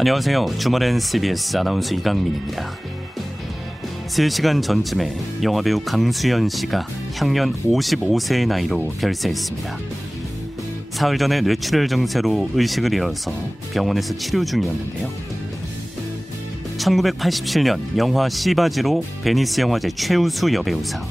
안녕하세요. 주말엔 CBS 아나운서 이강민입니다. 3시간 전쯤에 영화배우 강수연 씨가 향년 55세의 나이로 별세했습니다. 사흘 전에 뇌출혈 증세로 의식을 잃어서 병원에서 치료 중이었는데요. 1987년 영화 씨받이로 베니스 영화제 최우수 여배우상,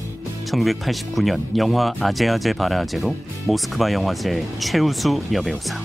1989년 영화 아제아제 바라아제로 모스크바 영화제 최우수 여배우상,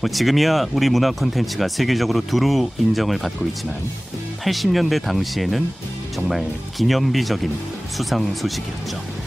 뭐 지금이야 우리 문화 콘텐츠가 세계적으로 두루 인정을 받고 있지만 80년대 당시에는 정말 기념비적인 수상 소식이었죠.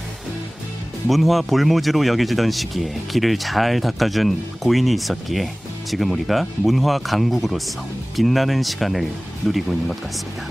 문화 볼모지로 여겨지던 시기에 길을 잘 닦아준 고인이 있었기에 지금 우리가 문화 강국으로서 빛나는 시간을 누리고 있는 것 같습니다.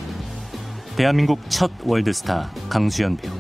대한민국 첫 월드스타 강수연 배우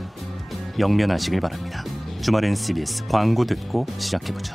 영면하시길 바랍니다. 주말엔 CBS 광고 듣고 시작해보죠.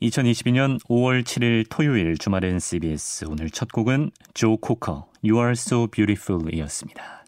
2022년 5월 7일 토요일 주말엔 CBS 오늘 첫 곡은 조 코커 You Are So Beautiful 이었습니다.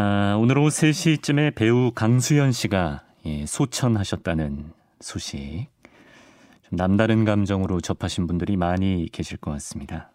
아, 오늘 오후 3시쯤에 배우 강수현 씨가 예, 소천하셨다는 소식 좀 남다른 감정으로 접하신 분들이 많이 계실 것 같습니다.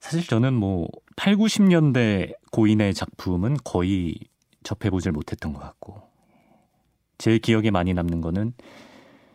사실 저는 뭐 8, 90년대 고인의 작품은 거의 접해보질 못했던 것 같고 제 기억에 많이 남는 거는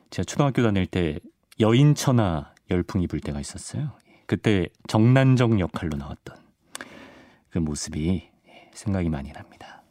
제가 초등학교 다닐 때 여인천하 열풍이 불 때가 있었어요. 그때 정난정 역할로 나왔던 그 모습이 생각이 많이 납니다.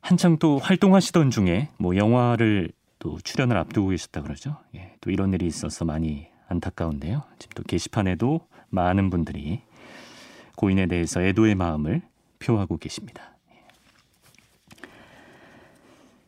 한창 또 활동하시던 중에 뭐 영화를 또 출연을 앞두고 계셨다 그러죠. 예, 또 이런 일이 있어서 많이 안타까운데요. 지금 또 게시판에도 많은 분들이 고인에 대해서 애도의 마음을 표하고 계십니다.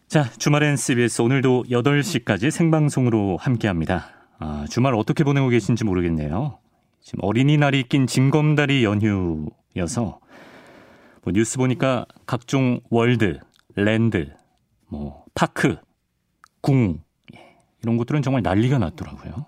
자, 주말엔 CBS 오늘도 8시까지 생방송으로 함께합니다. 아, 주말 어떻게 보내고 계신지 모르겠네요. 지금 어린이날이 낀 징검다리 연휴여서 뭐 뉴스 보니까 각종 world, land, 뭐 park, 궁 예, 이런 것들은 정말 난리가 났더라고요.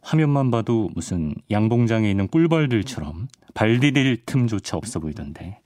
화면만 봐도 무슨 양봉장에 있는 꿀벌들처럼 발 디딜 틈조차 없어 보이던데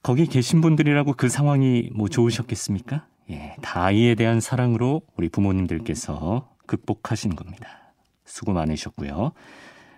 거기 계신 분들이라고 그 상황이 뭐 좋으셨겠습니까? 예, 다 아이에 대한 사랑으로 우리 부모님들께서 극복하신 겁니다. 수고 많으셨고요.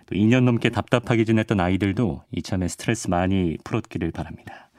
또 2년 넘게 답답하게 지냈던 아이들도 이참에 스트레스 많이 풀었기를 바랍니다.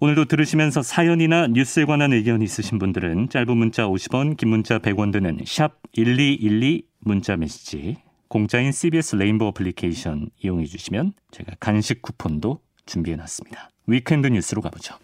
오늘도 들으시면서 사연이나 뉴스에 관한 의견 있으신 분들은 짧은 문자 50원, 긴 문자 100원 드는 샵 1212 문자 메시지 공짜인 CBS 레인보우 어플리케이션 이용해 주시면 제가 간식 쿠폰도 준비해 놨습니다. weekend 뉴스로 가보죠.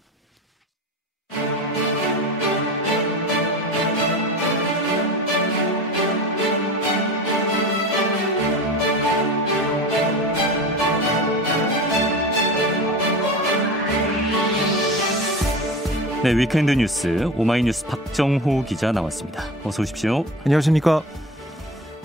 네, weekend 뉴스 오마이뉴스 박정호 기자 나왔습니다. 어서 오십시오. 안녕하십니까?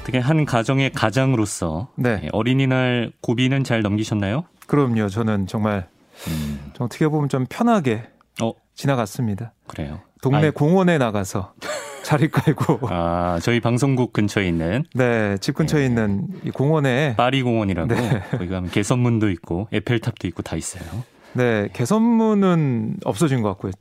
어떻게 한 가정의 가장으로서 네. 어린이날 고비는 잘 넘기셨나요? 그럼요. 저는 정말 음. 좀 어떻게 보면 좀 편하게 어. 지나갔습니다. 그래요. 동네 아이. 공원에 나가서 자리 깔고. 아, 저희 방송국 근처에 있는. 네, 집 근처에 네. 있는 이 공원에. 파리 공원이라고. 네. 거기 가면 개선문도 있고 에펠탑도 있고 다 있어요. 네, 개선문은 없어진 것 같고요.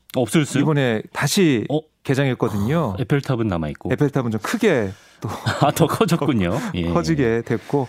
없을어요 이번에 다시 어? 개장했거든요. 아, 에펠탑은 남아 있고. 에펠탑은 좀 크게 또. 아, 더 커졌군요. 예. 커지게 됐고.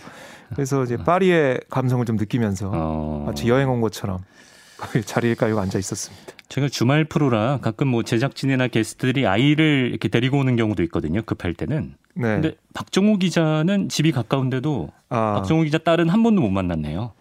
그래서 이제 파리의 감성을 좀 느끼면서 어. 마치 여행 온 것처럼 자리에 깔고 앉아 있었습니다. 제가 주말 프로라 가끔 뭐 제작진이나 게스트들이 아이를 이렇게 데리고 오는 경우도 있거든요. 급할 때는. 네. 근데 박정호 기자는 집이 가까운데도 아. 박정호 기자 딸은 한 번도 못 만났네요.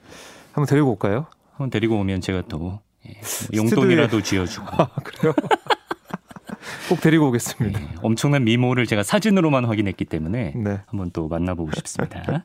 한번 데리고 올까요? 한번 데리고 오면 제가 또 예, 뭐 용돈이라도 쥐어주고. 아, 그래요? 꼭 데리고 오겠습니다. 예, 엄청난 미모를 제가 사진으로만 확인했기 때문에 네. 한번 또 만나보고 싶습니다.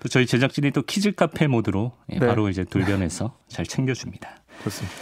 또 저희 제작진이 또 키즈 카페 모드로 예, 네. 바로 이제 돌변해서 잘 챙겨줍니다. 좋습니다.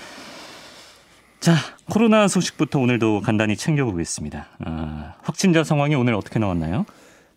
자, 코로나 소식부터 오늘도 간단히 챙겨보겠습니다. 아, 확진자 상황이 오늘 어떻게 나왔나요?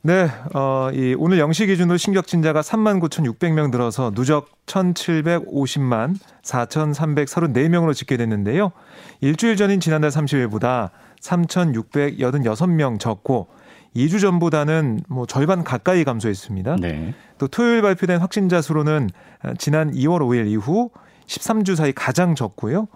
네, 어, 이 오늘 0시 기준으로 신규 확진자가 3만 9,600명 늘어서 누적 1,750만 4,334명으로 집계됐는데요. 일주일 전인 지난달 30일보다 3,686명 적고 2주 전보다는 뭐 절반 가까이 감소했습니다. 네. 또 토요일 발표된 확진자 수로는 지난 2월 5일 이후 13주 사이 가장 적고요.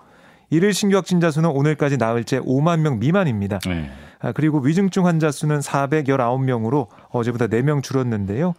일일 신규 확진자 수는 오늘까지 나흘째 5만 명 미만입니다. 네. 아, 그리고 위중증 환자 수는 419명으로 어제보다 4명 줄었는데요.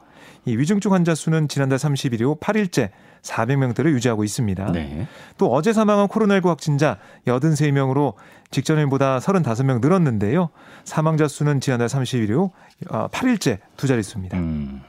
이 위중증 환자 수는 지난달 30일 이후 8일째 400명대를 유지하고 있습니다. 네. 또 어제 사망한 코로나19 확진자 83명으로 직전일보다 35명 늘었는데요. 사망자 수는 지난달 30일 이후 8일째 아, 두 자릿수입니다. 음.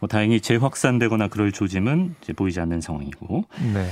뭐 다행히 재확산되거나 그럴 조짐은 보이지 않는 상황이고. 네.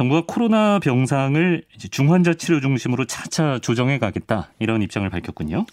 정부가 코로나 병상을 중환자 치료 중심으로 차차 조정해 가겠다 이런 입장을 밝혔군요.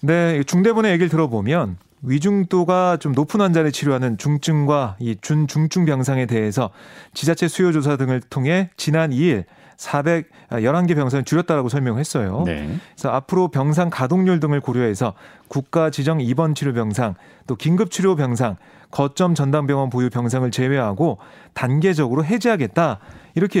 네, 중대본의 얘기를 들어보면 위중도가 좀 높은 환자를 치료하는 중증과 이 준중증 병상에 대해서 지자체 수요 조사 등을 통해 지난 2일 411개 병상을 줄였다라고 설명했어요. 네. 그래서 앞으로 병상 가동률 등을 고려해서 국가 지정 입원 치료 병상, 또 긴급 치료 병상, 거점 전담병원 보유 병상을 제외하고 단계적으로 해제하겠다. 이렇게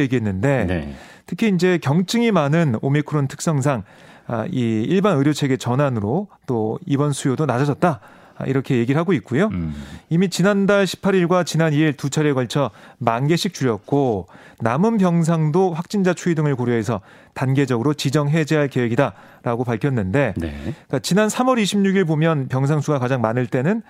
얘기했는데 네. 특히 이제 경증이 많은 오미크론 특성상 아, 이 일반 의료 체계 전환으로 또 입원 수요도 낮아졌다. 아, 이렇게 얘기를 하고 있고요. 음. 이미 지난달 18일과 지난 2일 두 차례에 걸쳐 만 개씩 줄였고 남은 병상도 확진자 추이 등을 고려해서 단계적으로 지정 해제할 계획이다라고 밝혔는데 네. 그러니까 지난 3월 26일 보면 병상 수가 가장 많을 때는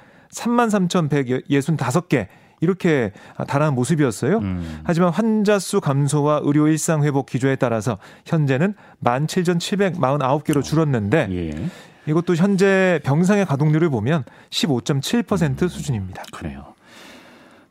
3만 3,165개 이렇게 달하는 모습이었어요. 음. 하지만 환자 수 감소와 의료 일상 회복 기조에 따라서 현재는 17,749개로 줄었는데 예. 이것도 현재 병상의 가동률을 보면 15.7% 음. 수준입니다. 그래요.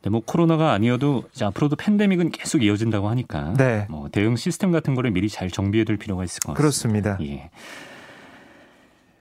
네, 뭐 코로나가 아니어도 이제 앞으로도 팬데믹은 계속 이어진다고 하니까 네. 뭐 대응 시스템 같은 거를 미리 잘 정비해둘 필요가 있을 것 같습니다. 그렇습니다. 예.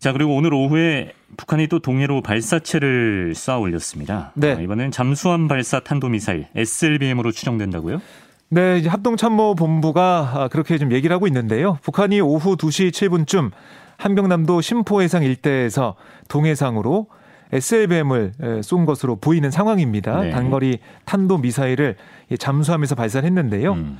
자 그리고 오늘 오후에 북한이 또 동해로 발사체를 쏴 올렸습니다. 네. 아, 이번엔 잠수함 발사 탄도미사일 SLBM으로 추정된다고요? 네, 이제 합동참모본부가 아, 그렇게 좀 얘기를 하고 있는데요. 북한이 오후 2시 7분쯤 한병남도 심포해상 일대에서 동해상으로 SLBM을 쏜 것으로 보이는 상황입니다. 네. 단거리 탄도 미사일을 잠수함에서 발사했는데요. 음.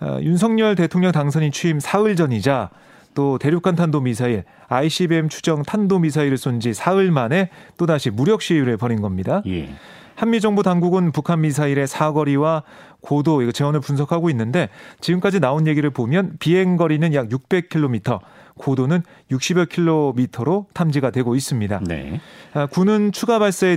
어, 윤석열 대통령 당선인 취임 사흘 전이자 또 대륙간 탄도 미사일 ICBM 추정 탄도 미사일을 쏜 지 사흘 만에 또다시 무력 시위를 벌인 겁니다. 예. 한미 정부 당국은 북한 미사일의 사거리와 고도 이거 재원을 분석하고 있는데 지금까지 나온 얘기를 보면 비행 거리는 약 600km, 고도는 60여 킬로미터로 탐지가 되고 있습니다. 네. 아, 군은 추가 발사에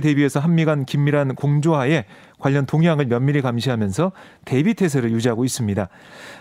대비해서 한미 간 긴밀한 공조하에 관련 동향을 면밀히 감시하면서 대비 태세를 유지하고 있습니다.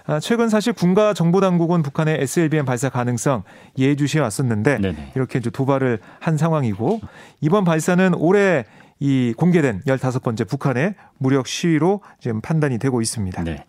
아, 최근 사실 군과 정보당국은 북한의 SLBM 발사 가능성 예주시해 왔었는데 네네. 이렇게 이제 도발을 한 상황이고 이번 발사는 올해 이 공개된 15번째 북한의 무력 시위로 지금 판단이 되고 있습니다. 네.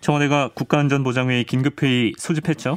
청와대가 국가안전보장회의 긴급회의 소집했죠?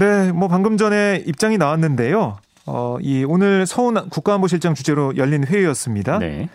네, 뭐 방금 전에 입장이 나왔는데요. 어, 이 오늘 서훈 국가안보실장 주재로 열린 회의였습니다. 네.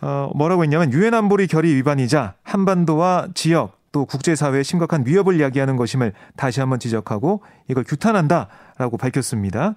어, 뭐라고 했냐면 유엔 안보리 결의 위반이자 한반도와 지역 또 국제사회에 심각한 위협을 야기하는 것임을 다시 한번 지적하고 이걸 규탄한다라고 밝혔습니다.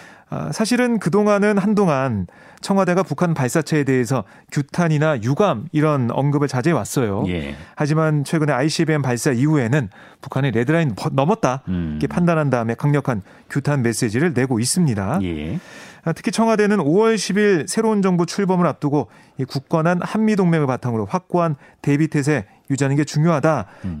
아, 사실은 그동안은 한동안 청와대가 북한 발사체에 대해서 규탄이나 유감 이런 언급을 자제해 왔어요. 예. 하지만 최근에 ICBM 발사 이후에는 북한이 레드라인 넘었다 음. 이렇게 판단한 다음에 강력한 규탄 메시지를 내고 있습니다. 예. 아, 특히 청와대는 5월 10일 새로운 정부 출범을 앞두고 이 굳건한 한미 동맹을 바탕으로 확고한 대비 태세 유지하는 게 중요하다. 음.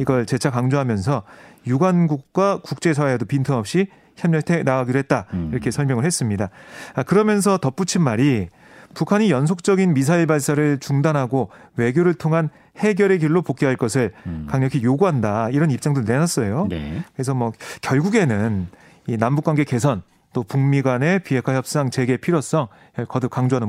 이걸 재차 강조하면서 유관국과 국제사회에도 빈틈없이 협력해 나가기로 했다. 음. 이렇게 설명을 했습니다. 아, 그러면서 덧붙인 말이 북한이 연속적인 미사일 발사를 중단하고 외교를 통한 해결의 길로 복귀할 것을 음. 강력히 요구한다. 이런 입장도 내놨어요. 네. 그래서 뭐 결국에는 이 남북 관계 개선 또 북미 간의 비핵화 협상 재개 필요성 거듭 강조하는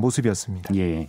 모습이었습니다. 예.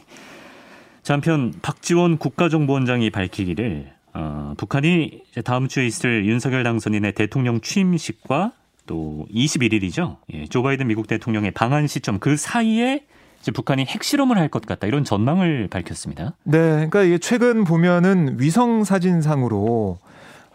자, 한편 박지원 국가정보원장이 밝히기를 어, 북한이 다음 주에 있을 윤석열 당선인의 대통령 취임식과 또 21일이죠. 예, 조 바이든 미국 대통령의 방한 시점 그 사이에 북한이 핵실험을 할 것 같다 이런 전망을 밝혔습니다. 네, 그러니까 이게 최근 보면은 위성 사진상으로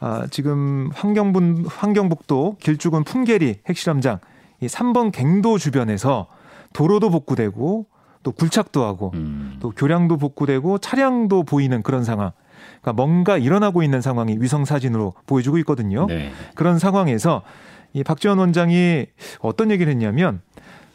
아, 지금 환경분 환경북도 길쭉은 풍계리 핵실험장 이 3번 갱도 주변에서 도로도 복구되고 또 굴착도 하고 음. 또 교량도 복구되고 차량도 보이는 그런 상황. 그러니까 뭔가 일어나고 있는 상황이 위성 사진으로 보여주고 있거든요. 네. 그런 상황에서 이 박지원 원장이 어떤 얘기를 했냐면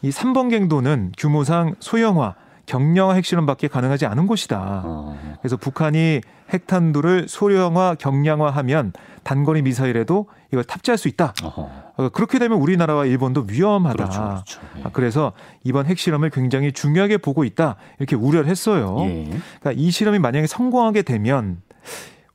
이 3번 갱도는 규모상 소형화, 경량화 핵실험밖에 가능하지 않은 곳이다. 어. 그래서 북한이 핵탄두를 소형화, 경량화하면 단거리 미사일에도 이걸 탑재할 수 있다. 어허. 그렇게 되면 우리나라와 일본도 위험하다. 그렇죠, 그렇죠. 예. 그래서 이번 핵실험을 굉장히 중요하게 보고 있다. 이렇게 우려를 했어요. 예. 그러니까 이 실험이 만약에 성공하게 되면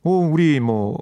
오, 우리 뭐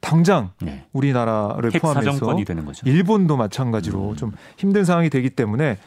당장 네. 우리나라를 포함해서 일본도 마찬가지로 음. 좀 힘든 상황이 되기 때문에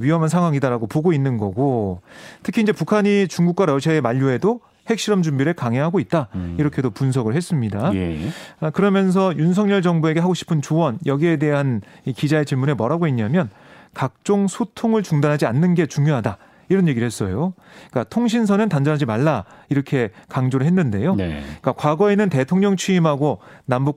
위험한 상황이다라고 보고 있는 거고 특히 이제 북한이 중국과 러시아에 만류해도 핵실험 준비를 강행하고 있다 음. 이렇게도 분석을 했습니다. 예. 아, 그러면서 윤석열 정부에게 하고 싶은 조언 여기에 대한 이 기자의 질문에 뭐라고 했냐면 각종 소통을 중단하지 않는 게 중요하다. 이런 얘기를 했어요. 그러니까 통신선은 단절하지 말라 이렇게 강조를 했는데요. 네. 그러니까 과거에는 대통령 취임하고 남북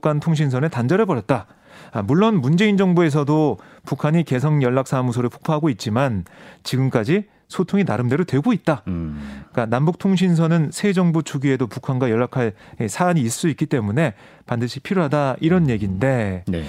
간 통신선을 단절해 버렸다. 아, 물론 문재인 정부에서도 북한이 개성 연락사무소를 폭파하고 있지만 지금까지 소통이 나름대로 되고 있다. 음. 그러니까 남북 통신선은 새 정부 초기에도 북한과 연락할 사안이 있을 수 있기 때문에 반드시 필요하다 이런 얘기인데 네.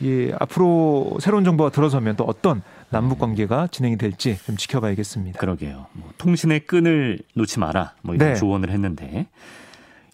이 앞으로 새로운 정부가 들어서면 또 어떤 남북 관계가 진행이 될지 좀 지켜봐야겠습니다. 그러게요. 뭐 통신의 끈을 놓지 마라. 뭐 이런 네. 조언을 했는데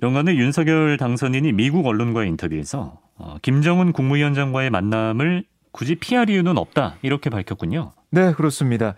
거는 윤석열 당선인이 미국 언론과의 인터뷰에서 어, 김정은 국무위원장과의 만남을 굳이 피할 이유는 없다 이렇게 밝혔군요. 네, 그렇습니다.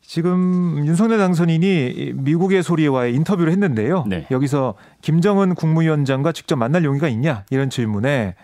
지금 윤석열 당선인이 미국의 소리와의 인터뷰를 했는데요. 네. 여기서 김정은 국무위원장과 직접 만날 용의가 있냐 이런 질문에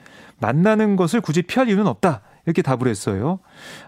만나는 것을 굳이 피할 이유는 없다. 이렇게 답을 했어요.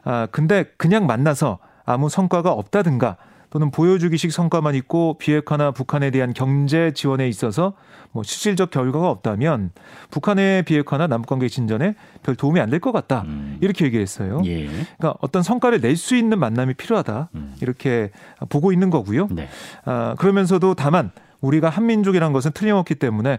아, 근데 그냥 만나서 아무 성과가 없다든가 또는 보여주기식 성과만 있고 비핵화나 북한에 대한 경제 지원에 있어서 뭐 실질적 결과가 없다면 북한의 비핵화나 남북관계 진전에 별 도움이 안 될 것 같다 음. 이렇게 얘기를 했어요. 예. 그러니까 어떤 성과를 낼 수 있는 만남이 필요하다 음. 이렇게 보고 있는 거고요. 네. 아, 그러면서도 다만 우리가 한민족이란 것은 틀림없기 때문에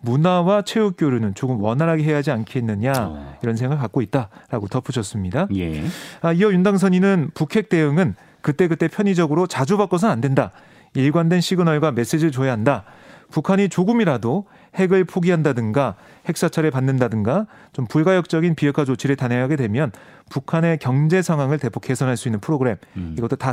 문화와 체육 교류는 조금 원활하게 해야 하지 않겠느냐 어. 이런 생각을 갖고 있다라고 덧붙였습니다. 예. 아, 이어 윤당선인은 북핵 대응은 그때그때 편의적으로 자주 바꿔서는 안 된다. 일관된 시그널과 메시지를 줘야 한다. 북한이 조금이라도 핵을 포기한다든가 핵사찰을 받는다든가 좀 불가역적인 비핵화 조치를 단행하게 되면 북한의 경제 상황을 대폭 개선할 수 있는 프로그램 음. 이것도 다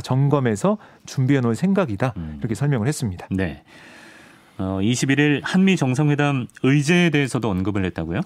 점검해서 준비해 놓을 생각이다. 음. 이렇게 설명을 했습니다. 네. 어, 21일 한미 정상회담 의제에 대해서도 언급을 했다고요?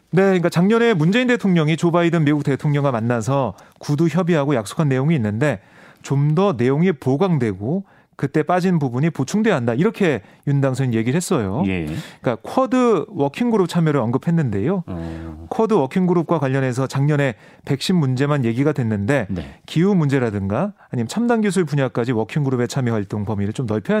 네, 그러니까 작년에 문재인 대통령이 조 바이든 미국 대통령과 만나서 구두 협의하고 약속한 내용이 있는데 좀 더 내용이 보강되고 그때 빠진 부분이 보충돼야 한다. 이렇게 윤 당선인 얘기를 했어요. 예. 그러니까 쿼드 워킹그룹 참여를 언급했는데요. 어. 쿼드 워킹그룹과 관련해서 작년에 백신 문제만 얘기가 됐는데 네. 기후 문제라든가 아니면 첨단 기술 분야까지 워킹그룹의 참여 활동 범위를 좀 넓혀야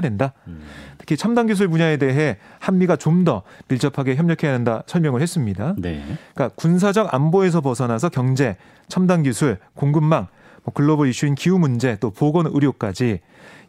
된다. 음. 특히 첨단 기술 분야에 대해 한미가 좀 더 밀접하게 협력해야 한다 설명을 했습니다. 네. 그러니까 군사적 안보에서 벗어나서 경제, 첨단 기술, 공급망, 뭐 글로벌 이슈인 기후 문제 또 보건 의료까지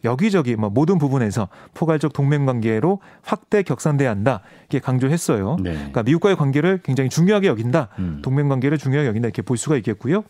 여기저기 뭐 모든 부분에서 포괄적 동맹 관계로 확대 격상돼야 한다 이렇게 강조했어요. 네. 그러니까 미국과의 관계를 굉장히 중요하게 여긴다. 음. 동맹 관계를 중요하게 여긴다 이렇게 볼 수가 있겠고요.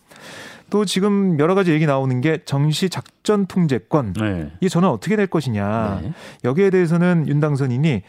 또 지금 여러 가지 얘기 나오는 게 정시 작전 통제권 네. 이게 저는 어떻게 될 것이냐 네. 여기에 대해서는 윤 당선인이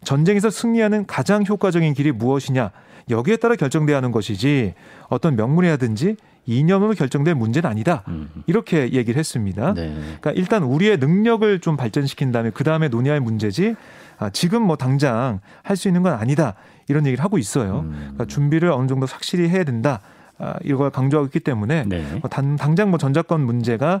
전쟁에서 승리하는 가장 효과적인 길이 무엇이냐 여기에 따라 결정돼야 하는 것이지 어떤 명분이라든지 이념으로 결정된 문제는 아니다. 음. 이렇게 얘기를 했습니다. 네. 그러니까 일단 우리의 능력을 좀 발전시킨 다음에 그 다음에 논의할 문제지 아, 지금 뭐 당장 할 수 있는 건 아니다. 이런 얘기를 하고 있어요. 음. 그러니까 준비를 어느 정도 확실히 해야 된다. 아, 이걸 강조하고 있기 때문에 네. 뭐 단, 당장 뭐 전자권 문제가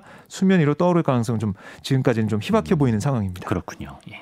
수면 위로 떠오를 가능성은 좀 지금까지는 좀 희박해 음. 보이는 상황입니다. 그렇군요. 예.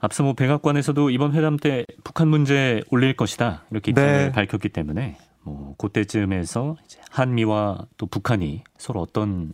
앞서 뭐 백악관에서도 이번 회담 때 북한 문제 올릴 것이다 이렇게 입장을 네. 밝혔기 때문에 뭐 그때쯤에서 한미와 또 북한이 서로 어떤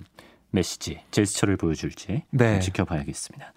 메시지, 제스처를 보여줄지 네. 지켜봐야겠습니다.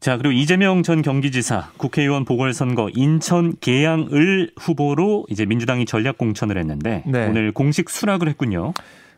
자, 그리고 이재명 전 경기지사 국회의원 보궐선거 인천 계양을 후보로 이제 민주당이 전략 공천을 했는데 네. 오늘 공식 수락을 했군요.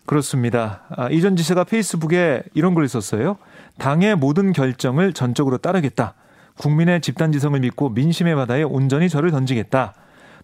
그렇습니다. 아, 이전 지사가 페이스북에 이런 글을 썼어요. 당의 모든 결정을 전적으로 따르겠다. 국민의 집단지성을 믿고 민심의 바다에 온전히 저를 던지겠다.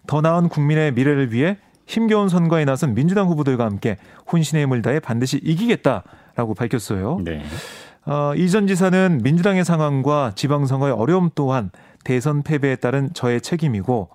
더 나은 국민의 미래를 위해 힘겨운 선거에 나선 민주당 후보들과 함께 혼신의 힘을 다해 반드시 이기겠다라고 밝혔어요. 네. 어, 이전 지사는 민주당의 상황과 지방선거의 어려움 또한 대선 패배에 따른 저의 책임이고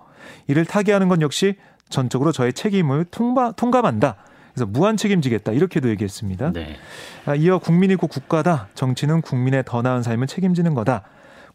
이를 타개하는 건 역시 전적으로 저의 책임을 통바, 통감한다. 그래서 무한 책임지겠다 이렇게도 얘기했습니다. 네. 아, 이어 국민이고 국가다. 정치는 국민의 더 나은 삶을 책임지는 거다.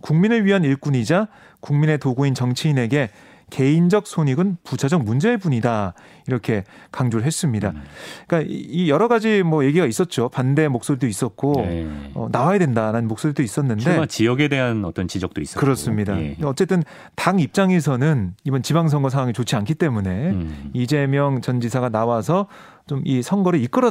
국민을 위한 일꾼이자 국민의 도구인 정치인에게 개인적 손익은 부차적 문제일 뿐이다. 이렇게 강조를 했습니다. 음. 그러니까 이 여러 가지 뭐 얘기가 있었죠. 반대 목소리도 있었고 네. 어, 나와야 된다라는 목소리도 있었는데 출마 지역에 대한 어떤 지적도 있었고 그렇습니다. 예. 어쨌든 당 입장에서는 이번 지방선거 상황이 좋지 않기 때문에 음. 이재명 전 지사가 나와서 좀 이 선거를 이끌어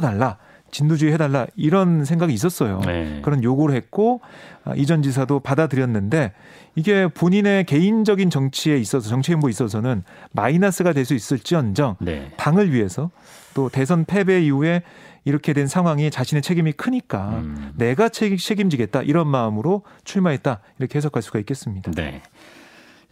달라. 진두주의 해달라 이런 생각이 있었어요. 네. 그런 요구를 했고 아, 이전 지사도 받아들였는데 이게 본인의 개인적인 정치에 있어서 정치 행보에 있어서는 마이너스가 될 수 있을지언정 네. 당을 위해서 또 대선 패배 이후에 이렇게 된 상황이 자신의 책임이 크니까 음. 내가 책임지겠다 이런 마음으로 출마했다 이렇게 해석할 수가 있겠습니다. 네.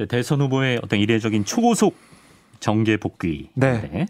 대선 후보의 어떤 이례적인 초고속 정계 복귀. 네.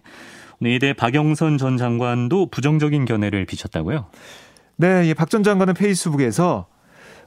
네. 이대 박영선 전 장관도 부정적인 견해를 비쳤다고요? 네, 박전 장관은 페이스북에서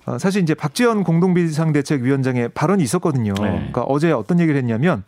어, 사실 이제 박지원 공동비상대책위원장의 발언이 있었거든요. 네. 그러니까 어제 어떤 얘기를 했냐면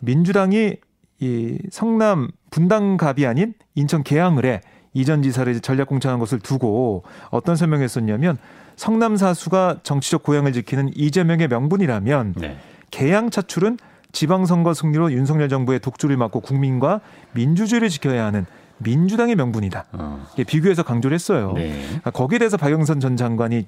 민주당이 이 성남 분당갑이 아닌 인천 계양을에 이전 지사를 전략 공천한 것을 두고 어떤 설명했었냐면 성남 사수가 정치적 고향을 지키는 이재명의 명분이라면 네. 계양 차출은 지방선거 승리로 윤석열 정부의 독주를 막고 국민과 민주주의를 지켜야 하는 민주당의 명분이다. 어. 비교해서 강조를 했어요. 네. 그러니까 거기에 대해서 박영선 전 장관이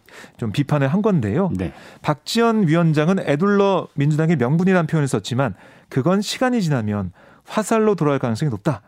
좀 비판을 한 건데요. 네. 박지원 위원장은 애둘러 민주당의 명분이라는 표현을 썼지만 그건 시간이 지나면 화살로 돌아갈 가능성이 높다.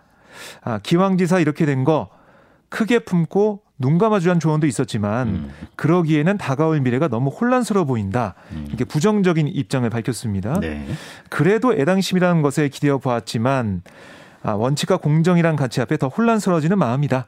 아, 기왕 지사 이렇게 된 거 크게 품고 눈 감아주한 조언도 있었지만 음. 그러기에는 다가올 미래가 너무 혼란스러워 보인다. 음. 이렇게 부정적인 입장을 밝혔습니다. 네. 그래도 애당심이라는 것에 기대어 보았지만 아, 원칙과 공정이란 가치 앞에 더 혼란스러워지는 마음이다.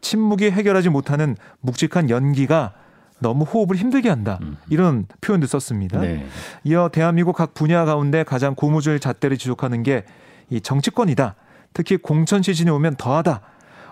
침묵이 해결하지 못하는 묵직한 연기가 너무 호흡을 힘들게 한다. 음. 이런 표현도 썼습니다. 네. 이어 대한민국 각 분야 가운데 가장 고무줄 잣대를 지속하는 게 이 정치권이다. 특히 공천 시즌이 오면 더하다.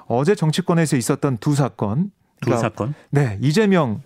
어제 정치권에서 있었던 두 사건. 그러니까, 두 사건? 네, 이재명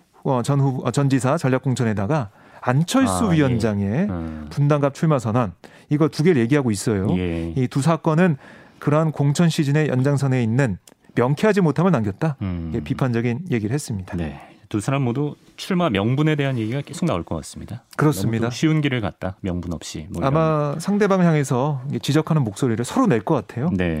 어, 전 후보 어, 전 지사 전략 공천에다가 안철수 아, 예. 위원장의 예. 음. 분당갑 출마 선언 이거 두 개를 얘기하고 있어요. 예. 이두 사건은 그러한 공천 시즌의 연장선에 있는 명쾌하지 못함을 남겼다. 음. 예, 비판적인 얘기를 했습니다. 네. 두 사람 모두 출마 명분에 대한 얘기가 계속 나올 것 같습니다. 그렇습니다. 쉬운 길을 갔다 명분 없이. 뭐 아마 상대방 향해서 지적하는 목소리를 서로 낼 것 같아요. 네.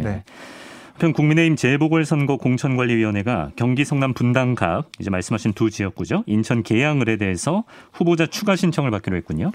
네. 한편 국민의힘 재보궐선거 공천관리위원회가 경기 성남 분당갑 이제 말씀하신 두 지역구죠 인천 계양을에 대해서 후보자 추가 신청을 받기로 했군요.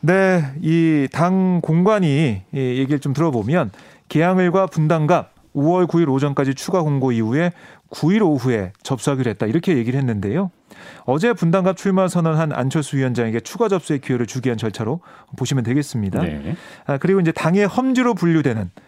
네, 이 당 공관이 얘기를 좀 들어보면 계양을과 분당갑 5월 9일 오전까지 추가 공고 이후에 9일 오후에 접수하기로 했다 이렇게 얘기를 했는데요. 어제 분당갑 출마 선언한 안철수 위원장에게 추가 접수의 기회를 주기 위한 절차로 보시면 되겠습니다. 네. 아, 그리고 이제 당의 험지로 분류되는 아,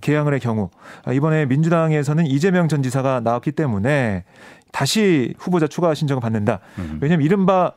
개항을의 경우 아, 이번에 민주당에서는 이재명 전 지사가 나왔기 때문에 다시 후보자 추가 신청을 받는다. 음. 왜냐하면 이른바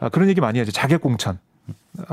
아, 그런 얘기 많이 하죠. 자객 공천.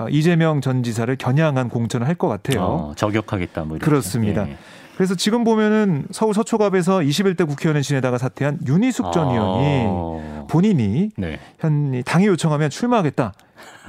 이재명 전 지사를 겨냥한 공천을 할 것 같아요. 어, 저격하겠다. 뭐 그렇습니다. 예. 그래서 지금 보면은 서울 서초갑에서 21대 국회의원을 지내다가 사퇴한 윤희숙 전 의원이 본인이 네. 현 당이 요청하면 출마하겠다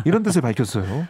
이런 뜻을 밝혔어요.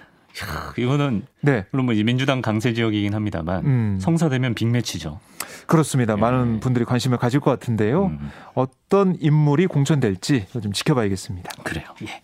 이거는 네. 물론 뭐 민주당 강세 지역이긴 합니다만 음. 성사되면 빅매치죠. 그렇습니다. 예. 많은 분들이 관심을 가질 것 같은데요. 음. 어떤 인물이 공천될지 좀 지켜봐야겠습니다. 그래요. 예.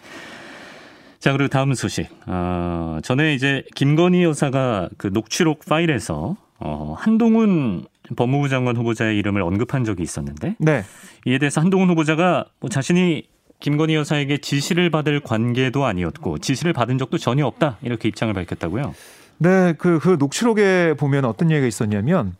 자 그리고 다음 소식. 어, 전에 이제 김건희 여사가 그 녹취록 파일에서 어, 한동훈 법무부 장관 후보자의 이름을 언급한 적이 있었는데 네. 이에 대해서 한동훈 후보자가 뭐 자신이 김건희 여사에게 지시를 받을 관계도 아니었고 지시를 받은 적도 전혀 없다 이렇게 입장을 밝혔다고요. 네, 그, 그 녹취록에 보면 어떤 얘기가 있었냐면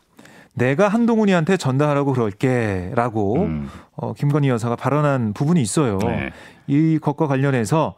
내가 한동훈이한테 전달하라고 그럴게라고 음. 어, 김건희 여사가 발언한 부분이 있어요. 네. 이 것과 관련해서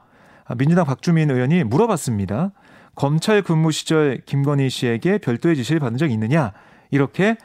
민주당 박주민 의원이 물어봤습니다. 검찰 근무 시절 김건희 씨에게 별도의 지시를 받은 적이 있느냐 이렇게 아,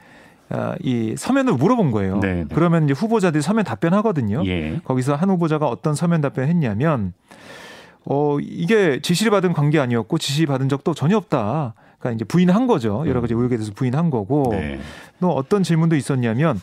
이 서면을 물어본 거예요. 네, 네. 그러면 이제 후보자들이 서면 답변하거든요. 예. 거기서 한 후보자가 어떤 서면 답변했냐면 어 이게 지시를 받은 관계 아니었고 지시 받은 적도 전혀 없다. 그러니까 이제 부인한 거죠. 여러 가지 음. 의혹에 대해서 부인한 거고 네. 또 어떤 질문도 있었냐면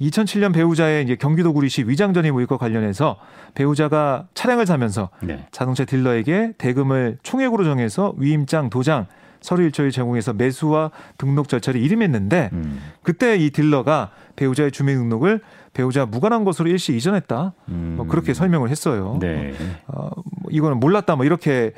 2007년 배우자의 이제 경기도 구리시 위장전입 의혹과 관련해서 배우자가 차량을 사면서 네. 자동차 딜러에게 대금을 총액으로 정해서 위임장, 도장, 서류 일처를 제공해서 매수와 등록 절차를 이름했는데 음. 그때 이 딜러가 배우자의 주민등록을 배우자 무관한 것으로 일시 이전했다. 음. 뭐 그렇게 설명을 했어요. 네. 어, 뭐 이거는 몰랐다. 뭐 이렇게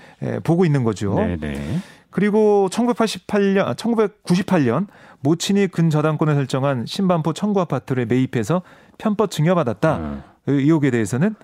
보고 있는 거죠. 네, 네. 그리고 1988년, 1998년 모친이 근저당권을 설정한 신반포 청구 아파트를 매입해서 편법 증여받았다. 음. 의혹에 대해서는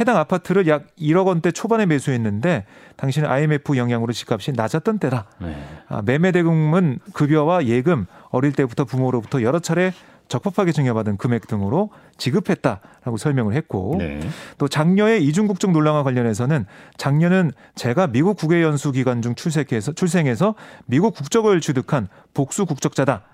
해당 아파트를 약 1억 원대 초반에 매수했는데 당신은 IMF 영향으로 집값이 낮았던 때라. 네. 아, 매매 대금은 급여와 예금 어릴 때부터 부모로부터 여러 차례 적법하게 증여받은 금액 등으로 지급했다라고 설명을 했고 네. 또 장녀의 이중 국적 논란과 관련해서는 장녀는 제가 미국 국외 연수 기간 중 출생해서 출생해서 미국 국적을 취득한 복수 국적자다.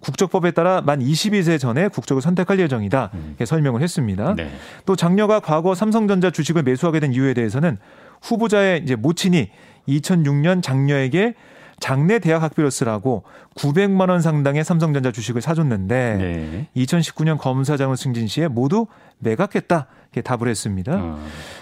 국적법에 따라 만 22세 전에 국적을 선택할 예정이다. 음. 이렇게 설명을 했습니다. 네. 또 장녀가 과거 삼성전자 주식을 매수하게 된 이유에 대해서는 후보자의 이제 모친이 2006년 장녀에게 장래 대학 학비로 쓰라고 900만 원 상당의 삼성전자 주식을 사줬는데 네. 2019년 검사장을 승진 시에 모두 매각했다 이렇게 답을 했습니다. 어.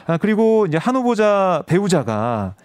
아, 그리고 이제 한 후보자 배우자가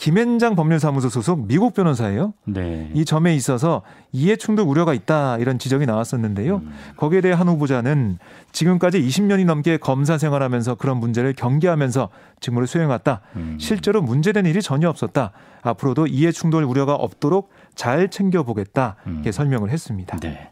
김현장 법률사무소 소속 미국 변호사예요. 네. 이 점에 있어서 이해 충돌 우려가 있다 이런 지적이 나왔었는데요. 음. 거기에 대해 한 후보자는 지금까지 20년이 넘게 검사 생활하면서 그런 문제를 경계하면서 직무를 수행했다. 음. 실제로 문제된 일이 전혀 없었다. 앞으로도 이해 충돌 우려가 없도록 잘 챙겨보겠다 이렇게 음. 설명을 했습니다. 네.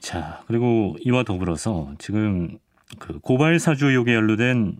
자 그리고 이와 더불어서 지금 그 고발 사주 의혹에 연루된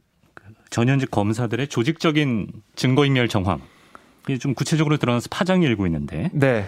전현직 검사들의 조직적인 증거인멸 정황 이게 좀 구체적으로 드러나서 파장이 일고 있는데 네.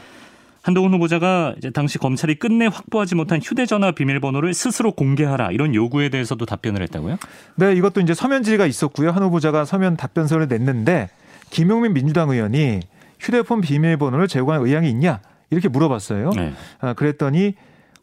한동훈 후보자가 이제 당시 검찰이 끝내 확보하지 못한 휴대전화 비밀번호를 스스로 공개하라 이런 요구에 대해서도 답변을 했다고요? 네, 이것도 이제 서면 질의가 있었고요. 한 후보자가 서면 답변서를 냈는데 김용민 민주당 의원이 휴대폰 비밀번호를 제공할 의향이 있냐 이렇게 물어봤어요. 네. 아, 그랬더니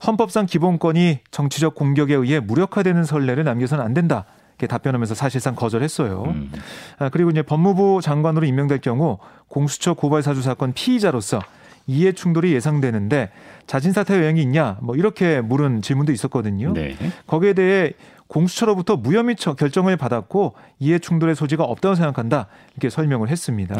헌법상 기본권이 정치적 공격에 의해 무력화되는 선례를 남겨서는 안 된다. 이렇게 답변하면서 사실상 거절했어요. 음. 아, 그리고 이제 법무부 장관으로 임명될 경우 공수처 고발 사주 사건 피의자로서 이해 충돌이 예상되는데 자진 사퇴 의향이 있냐 뭐 이렇게 물은 질문도 있었거든요. 네. 거기에 대해 공수처로부터 무혐의 결정을 받았고 이해 충돌의 소지가 없다고 생각한다 이렇게 설명을 했습니다.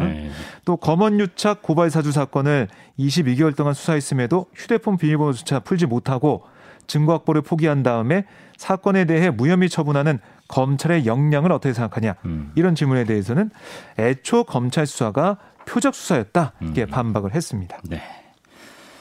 네. 또 검언 유착 고발 사주 사건을 22개월 동안 수사했음에도 휴대폰 비밀번호조차 풀지 못하고 증거 확보를 포기한 다음에 사건에 대해 무혐의 처분하는 검찰의 역량을 어떻게 생각하냐 음. 이런 질문에 대해서는 애초 검찰 수사가 표적 수사였다 이렇게 음. 반박을 했습니다. 네.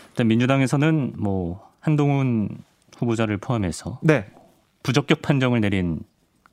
일단 민주당에서는 뭐 한동훈 후보자를 포함해서 네. 부적격 판정을 내린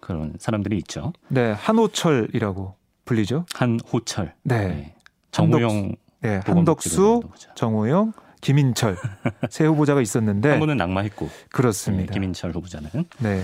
그런 사람들이 있죠. 네, 한호철이라고 불리죠. 한호철. 네. 네. 정우영. 네, 한덕수, 정우영, 김인철 세 후보자가 있었는데 한 분은 낙마했고 그렇습니다. 네, 김인철 후보자는. 네.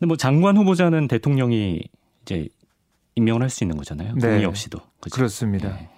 근데 뭐 장관 후보자는 대통령이 이제 임명을 할 수 있는 거잖아요. 네. 동의 없이도. 그렇죠? 그렇습니다 네.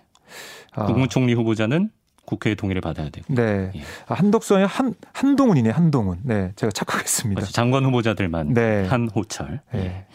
아. 국무총리 후보자는 국회의 동의를 받아야 되고. 네. 예. 아, 한덕수의 한 한동훈이네 한동훈. 네, 제가 착각했습니다. 맞아, 장관 후보자들만 네. 한호철. 네. 예.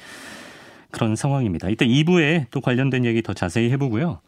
그런 상황입니다. 이따 2부에 또 관련된 얘기 더 자세히 해보고요.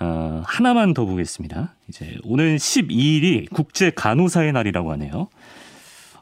어, 하나만 더 보겠습니다. 이제 오늘 12일이 국제 간호사의 날이라고 하네요.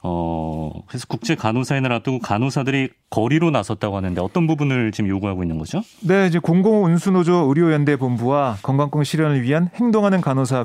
어, 그래서 국제 간호사의 날 앞두고 간호사들이 거리로 나섰다고 하는데 어떤 부분을 지금 요구하고 있는 거죠? 네, 이제 공공 운수 노조 의료 연대 본부와 건강권 실현을 위한 행동하는 간호사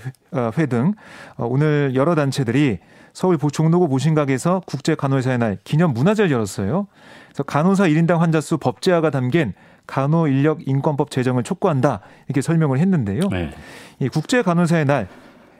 회등 어, 오늘 여러 단체들이 서울 종로구 모신각에서 국제 간호사의 날 기념 문화제를 열었어요. 그래서 간호사 1인당 환자 수 법제화가 담긴 간호 인력 인권법 제정을 촉구한다 이렇게 설명을 했는데요. 네. 이 국제 간호사의 날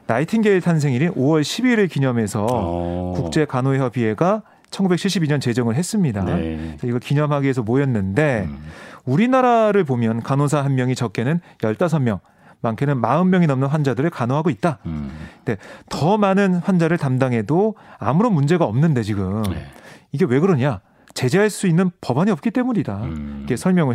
나이팅게일 탄생일인 5월 12일을 기념해서 어. 국제 간호협의회가 1972년 제정을 했습니다. 네. 이거 기념하기 위해서 모였는데 음. 우리나라를 보면 간호사 한 명이 적게는 15명, 많게는 40명이 넘는 환자들을 간호하고 있다. 음. 근데 더 많은 환자를 담당해도 아무런 문제가 없는데 지금 네. 이게 왜 그러냐? 제재할 수 있는 법안이 없기 때문이다. 음. 이렇게 설명을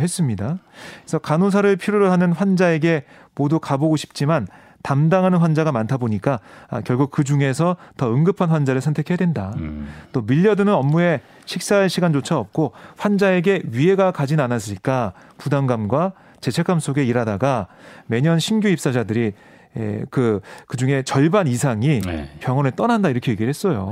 했습니다. 그래서 간호사를 필요로 하는 환자에게 모두 가보고 싶지만 담당하는 환자가 많다 보니까 아, 결국 그 중에서 더 응급한 환자를 선택해야 된다. 음. 또 밀려드는 업무에 식사할 시간조차 없고 환자에게 위해가 가진 않았으니까 부담감과 죄책감 속에 일하다가 매년 신규 입사자들이 예, 그, 그 중에 절반 이상이 네. 병원에 떠난다 이렇게 얘기를 했어요.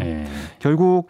네. 결국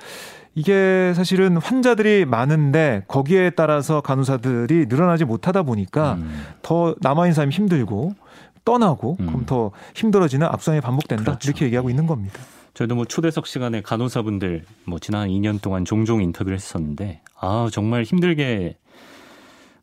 이게 사실은 환자들이 많은데 거기에 따라서 간호사들이 늘어나지 못하다 보니까 음. 더 남아있는 사람이 힘들고 떠나고 음. 그럼 더 힘들어지는 악순환이 반복된다 그렇죠. 이렇게 얘기하고 있는 겁니다. 저희도 뭐 초대석 시간에 간호사분들 뭐 지난 2년 동안 종종 인터뷰를 했었는데 아 정말 힘들게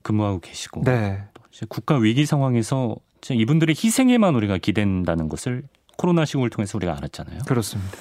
근무하고 계시고 네. 국가 위기 상황에서 이분들의 희생에만 우리가 기댄다는 것을 코로나 시국을 통해서 우리가 알았잖아요. 그렇습니다.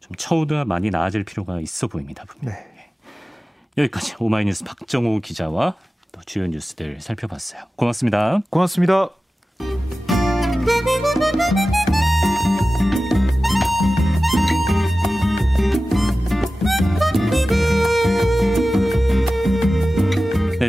좀 처우가 많이 나아질 필요가 있어 보입니다. 네. 예. 여기까지 오마이뉴스 박정호 기자와 또 주요 뉴스들 살펴봤어요. 고맙습니다. 고맙습니다.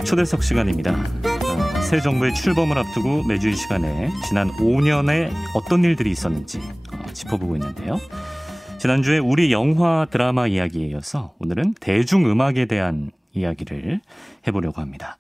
초대석 시간입니다. 어, 새 정부의 출범을 앞두고 매주 이 시간에 지난 5년에 어떤 일들이 있었는지 어, 짚어보고 있는데요. 지난주에 우리 영화 드라마 이야기에 이어서 오늘은 대중음악에 대한 이야기를 해보려고 합니다.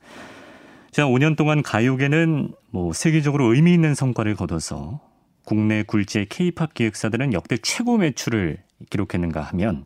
지난 5년 동안 가요계는 뭐 세계적으로 의미 있는 성과를 거둬서 국내 굴지의 케이팝 기획사들은 역대 최고 매출을 기록했는가 하면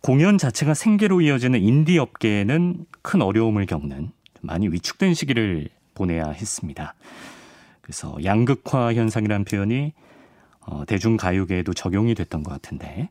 공연 자체가 생계로 이어지는 인디 업계에는 큰 어려움을 겪는 많이 위축된 시기를 보내야 했습니다. 그래서 양극화 현상이라는 표현이 어, 대중 가요계에도 적용이 됐던 것 같은데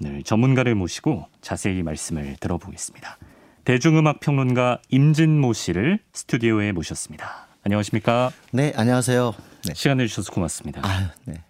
오늘 전문가를 모시고 자세히 말씀을 들어보겠습니다. 대중음악 평론가 임진모 씨를 스튜디오에 모셨습니다. 안녕하십니까? 네, 안녕하세요. 네. 시간 내주셔서 고맙습니다. 아, 네.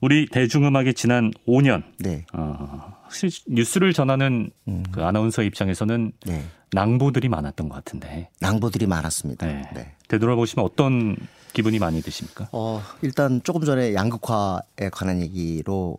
우리 대중음악의 지난 5년. 네. 어, 혹시 뉴스를 전하는 음. 그 아나운서 입장에서는 네. 낭보들이 많았던 것 같은데. 낭보들이 많았습니다. 네. 네. 되돌아보시면 어떤 기분이 많이 드십니까? 어, 일단 조금 전에 양극화에 관한 얘기로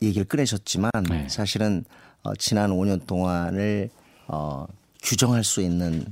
얘기를 꺼내셨지만 네. 사실은 어, 지난 5년 동안을 어, 규정할 수 있는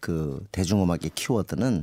그 대중음악의 키워드는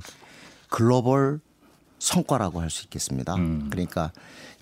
글로벌 성과라고 할 수 있겠습니다. 음. 그러니까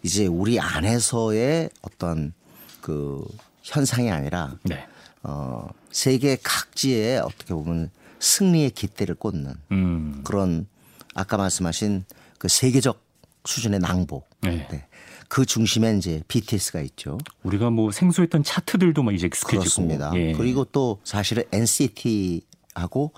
이제 우리 안에서의 어떤 그 현상이 아니라 네. 어, 세계 각지에 어떻게 보면 승리의 깃대를 꽂는 음. 그런 아까 말씀하신 그 세계적 수준의 낭보. 네. 네. 그 중심에 이제 BTS가 있죠. 우리가 뭐 생소했던 차트들도 막 이제 익숙해지고. 그렇습니다. 예. 그리고 또 사실은 NCT하고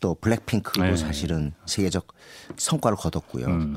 또 블랙핑크도 네. 사실은 세계적 성과를 거뒀고요. 음.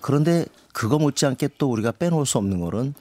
그런데 그거 못지않게 또 우리가 빼놓을 수 없는 거는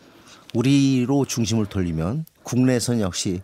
우리로 중심을 돌리면 국내에서는 역시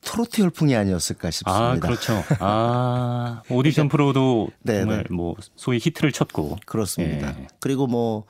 트로트 열풍이 아니었을까 싶습니다. 아, 그렇죠. 아, 오디션 프로도 네, 정말 네. 뭐 소위 히트를 쳤고. 그렇습니다. 예. 그리고 뭐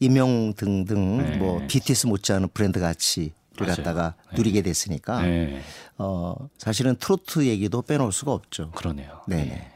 임용 등등 네. 뭐 BTS 못지않은 브랜드 가치를 맞아요. 갖다가 네. 누리게 됐으니까 네. 어, 사실은 트로트 얘기도 빼놓을 수가 없죠. 그러네요. 네. 네.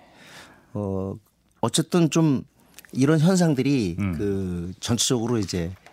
어, 어쨌든 좀 이런 현상들이 음. 그 전체적으로 이제 어,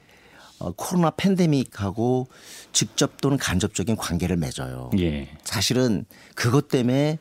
코로나 팬데믹하고 직접 또는 간접적인 관계를 맺어요. 예. 사실은 그것 때문에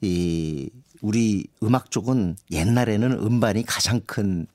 이 우리 음악 쪽은 옛날에는 음반이 가장 큰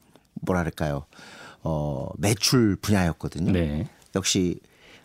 뭐랄까요 어 매출 분야였거든요. 네. 역시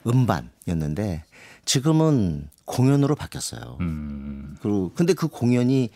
음반이었는데 지금은 공연으로 바뀌었어요. 음. 그리고 근데 그 공연이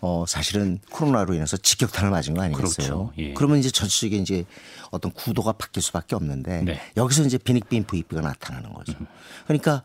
어 사실은 코로나로 인해서 직격탄을 맞은 거 아니겠어요? 그렇죠. 예. 그러면 이제 전체적인 이제 어떤 구도가 바뀔 수밖에 없는데 네. 여기서 이제 비닉빈 부익비가 나타나는 거죠. 음. 그러니까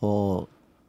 어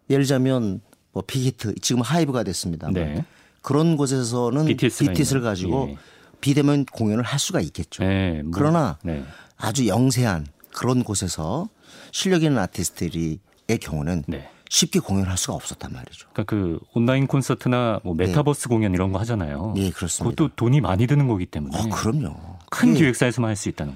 예를 들자면 뭐 빅히트 지금 하이브가 됐습니다. 네. 그런 곳에서는 BTS를 가지고 예. 비대면 공연을 할 수가 있겠죠. 네, 뭐, 그러나 네. 아주 영세한 그런 곳에서 실력 있는 아티스트들의 경우는 네. 쉽게 공연할 수가 없었단 말이죠. 그러니까 그 온라인 콘서트나 뭐 네. 메타버스 네. 공연 이런 거 하잖아요. 네, 그렇습니다. 그것도 돈이 많이 드는 거기 때문에. 아, 그럼요. 큰 네. 기획사에서만 할 수 있다는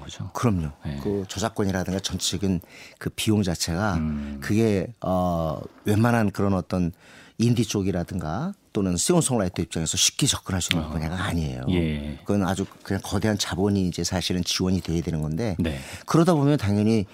거죠. 그럼요. 네. 그 저작권이라든가 전체적인 그 비용 자체가 음. 그게 어 웬만한 그런 어떤 인디 쪽이라든가 또는 시온송라이터 입장에서 쉽게 접근할 수 있는 어. 분야가 아니에요. 예. 그건 아주 그냥 거대한 자본이 이제 사실은 지원이 돼야 되는 건데 네. 그러다 보면 당연히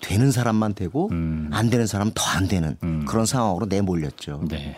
되는 사람만 되고 음. 안 되는 사람 더안 되는 음. 그런 상황으로 내몰렸죠. 네.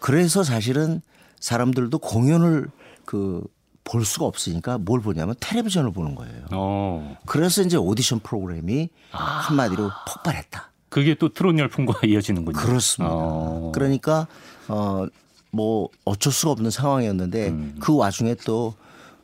그래서 사실은 사람들도 공연을 그 볼 수가 없으니까 뭘 보냐면 텔레비전을 보는 거예요. 오. 어. 그래서 이제 오디션 프로그램이 아. 한마디로 폭발했다. 그게 또 트롯 열풍과 이어지는군요. 그렇습니다. 어. 그러니까 어 뭐 어쩔 수가 없는 상황이었는데 음. 그 와중에 또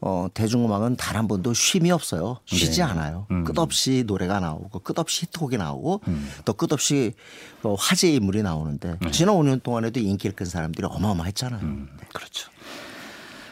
어, 대중음악은 단 한 번도 쉼이 없어요. 쉬지 네. 않아요. 음. 끝없이 노래가 나오고 끝없이 히트곡이 나오고 음. 또 끝없이 어, 화제의 인물이 나오는데 네. 지난 5년 동안에도 인기를 끈 사람들이 어마어마했잖아요. 음. 네. 그렇죠.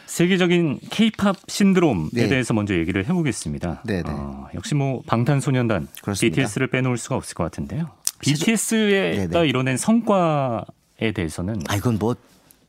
세계적인 케이팝 신드롬에 네. 대해서 먼저 얘기를 해보겠습니다. 네, 네. 어, 역시 뭐 방탄소년단 그렇습니다. BTS를 빼놓을 수가 없을 것 같은데요. BTS가 이뤄낸 성과에 대해서는 아 이건 뭐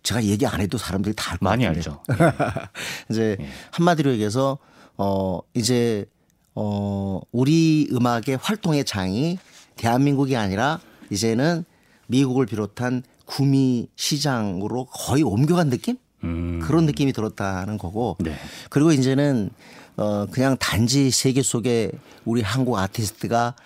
제가 얘기 안 해도 사람들이 다 많이 알죠. 이제 네. 한마디로 얘기해서 어 이제 어 우리 음악의 활동의 장이 대한민국이 아니라 이제는 미국을 비롯한 구미 시장으로 거의 옮겨간 느낌? 음. 그런 느낌이 들었다는 거고. 네. 그리고 이제는 어 그냥 단지 세계 속에 우리 한국 아티스트가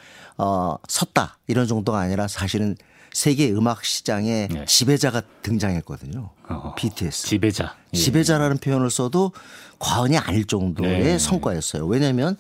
어 섰다 이런 정도가 아니라 사실은 세계 음악 시장의 네. 지배자가 등장했거든요. 어, BTS. 지배자. 예. 지배자라는 표현을 써도 과언이 아닐 정도의 네. 성과였어요. 왜냐하면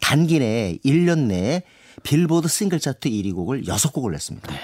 단기 내에 1년 내에 빌보드 싱글 차트 1위 곡을 6곡을 냈습니다. 네.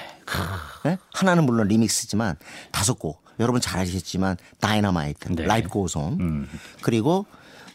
네? 하나는 물론 리믹스지만 5곡. 여러분 잘 아시겠지만 다이너마이트, 네. Life Goes On 음. 그리고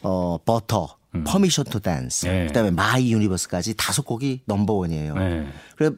어 Butter, Permission to Dance, 그다음에 My Universe까지 다섯 곡이 넘버원이에요. 네. 그래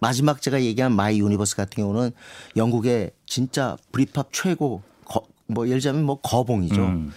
마지막 제가 얘기한 My Universe 같은 경우는 영국의 진짜 브리팝 최고 거, 뭐 예를 들자면 뭐 거봉이죠. 음.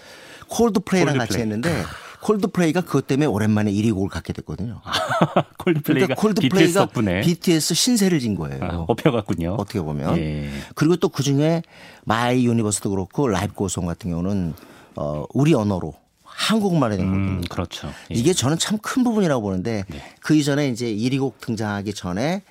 콜드플레이랑 콜드플레이. 같이 했는데 콜드플레이가 그것 때문에 오랜만에 1위 곡을 갖게 됐거든요. 콜드플레이가 그러니까 콜드플레이가 BTS, BTS 신세를 진 거예요. 아, 업혀갔군요. 어떻게 보면. 예. 그리고 또 그 중에 My Universe도 그렇고 Life Goes On 같은 경우는 어, 우리 언어로 한국말에 된 음, 곡입니다. 그렇죠. 예. 이게 저는 참 큰 부분이라고 보는데 네. 그 이전에 이제 1위 곡 등장하기 전에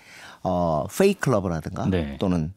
어, Fake Love라든가 네. 또는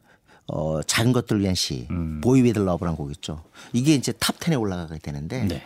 어, 작은 것들 위한 시, 음. Boy With Luv라는 곡 있죠. 이게 이제 top 10에 올라가게 되는데 네.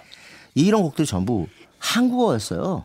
이런 곡들이 전부 한국어였어요.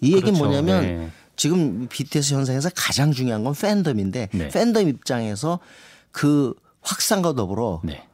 이 얘기는 그렇죠. 뭐냐면 네. 지금 BTS 현상에서 가장 중요한 건 팬덤인데 네. 팬덤 입장에서 그 확산과 더불어 네.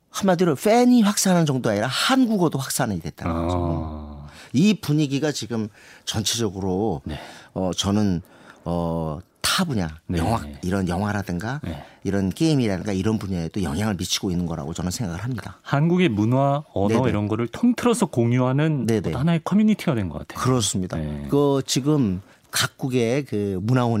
한마디로 팬이 확산하는 정도 아니라 한국어도 확산이 됐다는 거죠. 아. 이 분위기가 지금 전체적으로 네. 어 저는 어 타 분야, 네. 영화 이런 영화라든가 네. 이런 게임이라든가 이런 분야에 도 영향을 미치고 있는 거라고 저는 생각을 합니다. 한국의 문화, 언어 네네. 이런 거를 통틀어서 공유하는 하나의 커뮤니티가 된 것 같아요. 그렇습니다. 네. 그 지금 각국의 그 문화원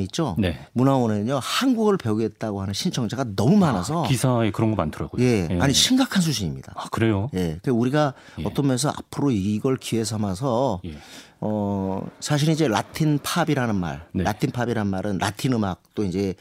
있죠. 네. 문화원은요 한국어를 배우겠다고 하는 신청자가 너무 많아서 아, 기사에 그런 거 많더라고요. 예, 예. 아니 심각한 수준입니다. 아 그래요? 예, 그 우리가 예. 어떤 면에서 앞으로 이걸 기회 삼아서 예. 어, 사실 이제 라틴 팝이라는 말, 네. 라틴 팝이란 말은 라틴 음악도 이제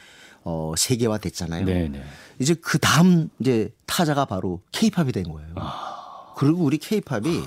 어, 세계화 됐잖아요. 네, 네. 이제 그 다음 이제 타자가 바로 케이팝이 된 거예요. 아. 그리고 우리 케이팝이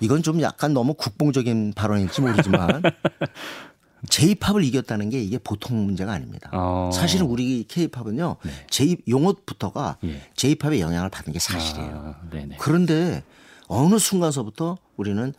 이건 좀 약간 너무 국뽕적인 발언일지 모르지만 제이팝을 이겼다는 게 이게 보통 문제가 아닙니다. 어. 사실은 우리 케이팝은요, 네. 이제 이 용어부터가 예. 제이팝의 영향을 받는 게 사실이에요. 아, 그런데 어느 순간서부터 우리는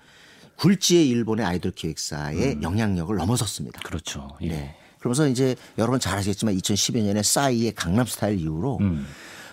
굴지의 일본의 아이돌 기획사의 음. 영향력을 넘어섰습니다. 그렇죠. 예. 네. 그러면서 이제 여러분 잘 아시겠지만 2012년에 싸이의 강남스타일 이후로 음.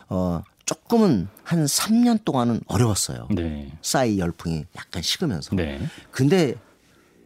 어 조금은 한 3년 동안은 어려웠어요. 네. 싸이 열풍이 약간 식으면서. 네. 근데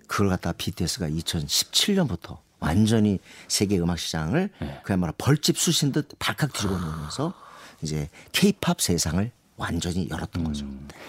그걸 갖다 BTS가 2017년부터 완전히 세계 음악 시장을 네. 그야말로 벌집 쑤신 듯 발칵 뒤집어 놓으면서 이제 케이팝 세상을 완전히 열었던 음. 거죠.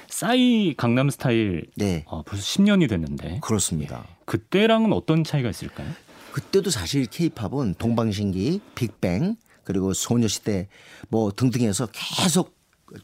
싸이 강남 스타일 네. 어, 벌써 10년이 됐는데 그렇습니다. 예. 그때랑은 어떤 차이가 있을까요? 그때도 사실 케이팝은 동방신기, 빅뱅 그리고 소녀시대 뭐 등등해서 계속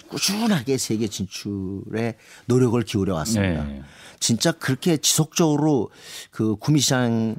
꾸준하게 세계 진출에 노력을 기울여 왔습니다. 네. 진짜 그렇게 지속적으로 그 구미시장의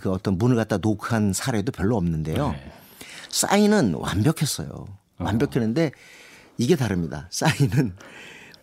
그 어떤 문을 갖다 녹한 사례도 별로 없는데요. 네. 싸이는 완벽했어요. 어. 완벽했는데 어. 이게 다릅니다. 싸이는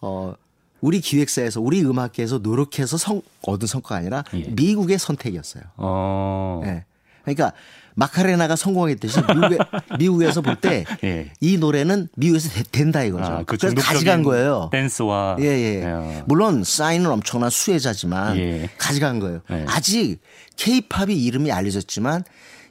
어 우리 기획사에서 우리 음악계에서 노력해서 성, 얻은 성과가 아니라 예. 미국의 선택이었어요. 어. 네. 그러니까 마카레나가 성공했듯이 미국에, 미국에서 볼 때이 예. 노래는 미국에서 되, 된다 이거죠. 아, 그 그래서 가져간 거예요. 댄스와 예, 예. 예. 물론 싸이는 엄청난 수혜자지만 예. 가져간 거예요. 예. 아직 케이팝이 이름이 알려졌지만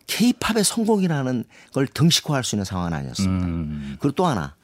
케이팝의 성공이라는 걸 등식화할 수 있는 상황은 아니었습니다. 음. 그리고 또 하나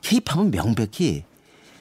케이팝은 명백히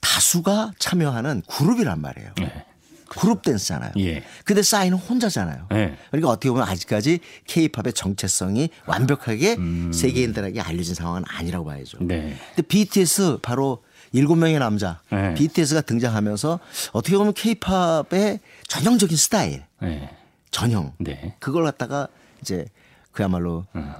다수가 참여하는 그룹이란 말이에요. 네. 그룹 댄스잖아요. 예. 근데 싸이는 혼자잖아요. 네. 그러니까 어떻게 보면 아직까지 케이팝의 정체성이 완벽하게 음. 세계인들에게 알려진 상황은 아니라고 봐야죠. 네. 근데 BTS 바로 일곱 명의 남자 네. BTS가 등장하면서 어떻게 보면 케이팝의 전형적인 스타일 네. 전형 네. 그걸 갖다가 이제 그야말로 음.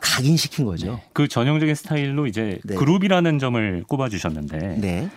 각인시킨 거죠. 네. 그 전형적인 스타일로 이제 네. 그룹이라는 점을 꼽아주셨는데 네.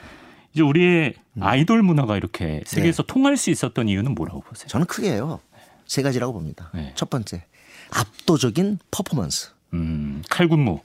이제 우리의 음. 아이돌 문화가 이렇게 세계에서 네. 통할 수 있었던 이유는 뭐라고 보세요? 저는 크게요 세 가지라고 봅니다. 첫 번째 압도적인 퍼포먼스. 음, 칼군무.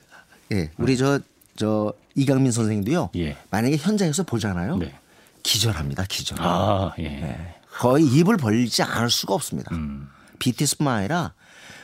예, 우리 저, 저, 이강민 선생님도요. 예. 만약에 현장에서 보잖아요. 네. 기절합니다, 기절. 아, 예. 네. 거의 입을 벌리지 않을 수가 없습니다. 음. BTS뿐만 아니라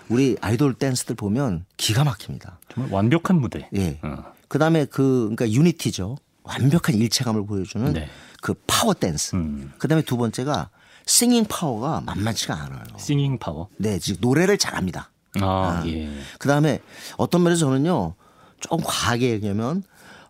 우리 아이돌 댄스들 보면 기가 막힙니다. 정말 완벽한 무대. 예. 어. 그 다음에 그, 그러니까 unity죠. 완벽한 일체감을 보여주는 네. 그 파워 댄스. 음. 그 다음에 두 번째가 singing power가 만만치가 않아요. singing power? 네, 즉 노래를 잘합니다. 아, 아. 예. 그다음에 어떤 면에서 저는요. 좀 과하게 얘기하면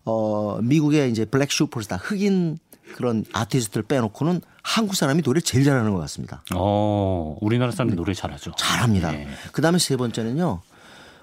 어 미국의 이제 black 슈퍼스타 흑인 그런 아티스트를 빼놓고는 한국 사람이 노래 제일 잘하는 것 같습니다. 어, 우리나라 사람들 노래 잘하죠. 잘합니다. 네. 그다음에 세 번째는요.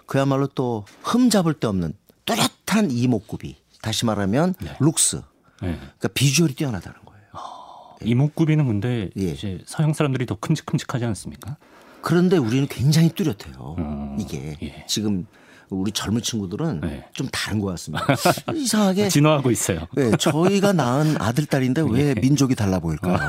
그야말로 또 흠 잡을 데 없는 뚜렷한 이목구비. 다시 말하면 네. looks. 네. 그러니까 비주얼이 뛰어나다는 거예요. 어, 이목구비는 근데 예. 이제 서양 사람들이 더 큼직큼직하지 않습니까? 그런데 우리는 굉장히 뚜렷해요. 음, 이게 예. 지금 우리 젊은 친구들은 네. 좀 다른 것 같습니다. 이상하게 진화하고 있어요. 네, 저희가 낳은 아들 딸인데 왜 네. 민족이 달라 보일까요?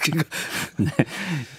그러니까 네.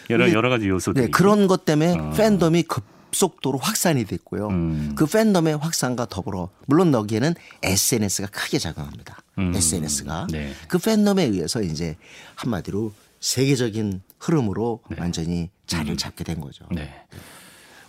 여러 여러 가지 요소들. 네, 그런 것 때문에 어. 팬덤이 급 속도로 확산이 됐고요. 음. 그 팬덤의 확산과 더불어 물론 여기에는 SNS가 크게 작용합니다. 음. SNS가 네. 그 팬덤에 의해서 이제 한마디로 세계적인 흐름으로 네. 완전히 자리를 음. 잡게 된 거죠. 네.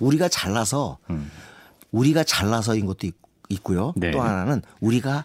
우리가 잘나서 음. 우리가 잘나서인 것도 있, 고요또 네. 하나는 우리가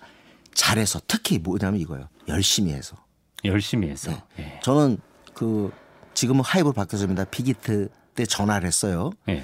잘해서 특히 뭐냐면 이거예요. 열심히 해서. 열심히 해서. 네. 예. 저는 그 지금은 하이브로 바뀌었습니다. 빅히트 때 전화를 했어요. 예.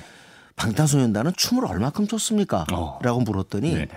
방탄소년단은 춤을 얼마큼 췄습니까? 어. 라고 물었더니 네네.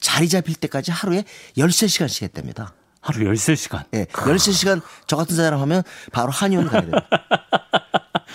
자리 잡힐 때까지 하루에 13시간씩 했답니다. 하루 13시간. 예. 네, 13시간 저 같은 사람 하면 바로 한의원 가야 돼요.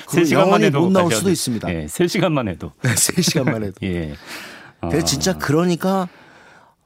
3시간만 해도 못 나올 수도 있습니다. 예, 3시간만 해도. 3시간만 해도. 예. 그 진짜 그러니까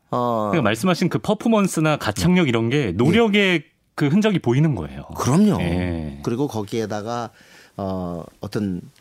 어 그러니까 말씀하신 그 퍼포먼스나 가창력 이런 게 노력의 예. 그 흔적이 보이는 거예요. 그럼요. 예. 그리고 거기에다가 어 어떤 그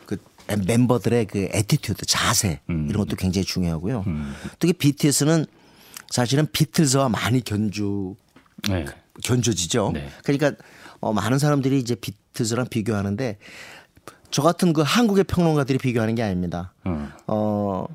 멤버들의 그 attitude, 자세 음. 이런 것도 굉장히 중요하고요. 음. 특히 BTS는 사실은 비틀즈와 많이 견주 네. 견줘지죠. 네. 그러니까 어, 많은 사람들이 이제 비틀즈랑 비교하는데 저 같은 그 한국의 평론가들이 비교하는 게 아닙니다. 음. 어,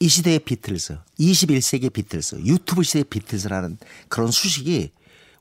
이 시대의 비틀즈, 21세기의 비틀즈, 유튜브 시대의 비틀즈라는 그런 수식이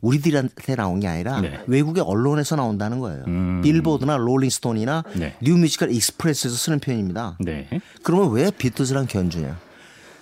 우리들한테 나온 게 아니라 네. 외국의 언론에서 나온다는 거예요. 음. 빌보드나 롤링스톤이나 네. New Musical Express에서 쓰는 표현입니다. 네. 그러면 왜 비틀즈랑 견주냐?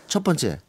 첫 번째,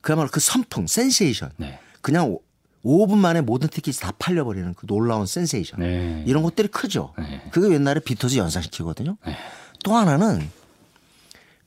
그야말로 그 선풍, 센세이션. 네. 그냥 5분 만에 모든 티켓이 다 팔려버리는 그 놀라운 센세이션. 네. 이런 것들이 크죠. 네. 그게 옛날에 비틀즈 연상시키거든요. 네. 또 하나는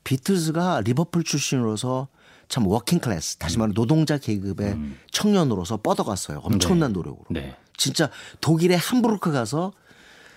비틀즈가 리버풀 출신으로서 참 working class, 다시 말해 노동자 계급의 음. 청년으로서 뻗어갔어요. 엄청난 네. 노력으로. 네. 진짜 독일의 함부르크 가서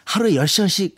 하루에 10시간씩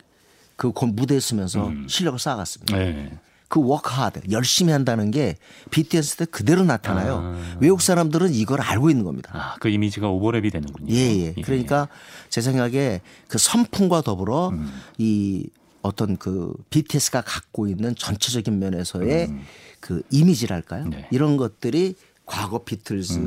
그 무대에 서면서 음. 실력을 쌓아갔습니다. 네. 그 work hard 열심히 한다는 게 BTS 때 그대로 나타나요. 아. 외국 사람들은 이걸 알고 있는 겁니다. 아, 그 이미지가 오버랩이 되는군요. 예, 예. 예. 그러니까 제 생각에 그 선풍과 더불어 음. 이 어떤 그 BTS가 갖고 있는 전체적인 면에서의 음. 그 이미지랄까요? 네. 이런 것들이 과거 비틀즈를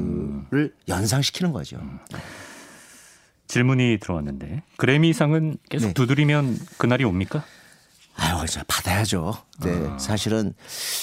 음. 연상시키는 거죠. 음. 질문이 들어왔는데 그래미상은 계속 네. 두드리면 그날이 옵니까? 아유, 이제 받아야죠. 네. 아. 사실은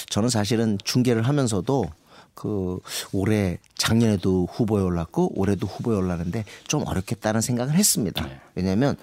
저는 사실은 중계를 하면서도 그 올해 작년에도 후보에 올랐고 올해도 후보에 올랐는데 좀 어렵겠다는 생각을 했습니다. 네. 왜냐하면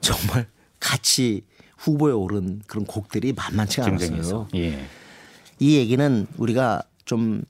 정말 같이 후보에 오른 그런 곡들이 만만치 않았어요. 예. 이 얘기는 우리가 좀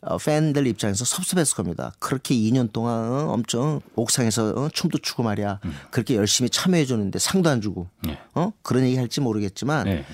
어, 팬들 입장에서 섭섭했을 겁니다. 그렇게 2년 동안 어, 엄청 옥상에서 어, 춤도 추고 말이야. 음. 그렇게 열심히 참여해 줬는데 상도 안 주고. 네. 어? 그런 얘기 할지 모르겠지만 네.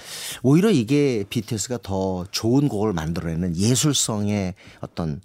오히려 이게 BTS가 더 좋은 곡을 만들어내는 예술성의 어떤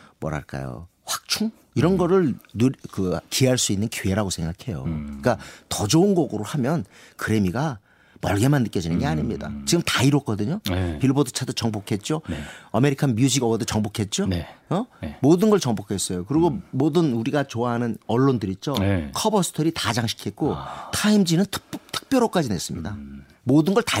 뭐랄까요. 확충? 이런 음. 거를 누, 그 기할 수 있는 기회라고 생각해요. 음. 그러니까 더 좋은 곡으로 하면 그래미가 멀게만 느껴지는 게 음. 아닙니다. 지금 다 이뤘거든요. 네. 빌보드 차트 정복했죠. 네. American Music Award 정복했죠. 네. 어? 네. 모든 걸 정복했어요. 그리고 음. 모든 우리가 좋아하는 언론들 있죠. 네. 커버 스토리 다 장식했고 아. 타임지는 특, 특별호까지 냈습니다. 음. 모든 걸 다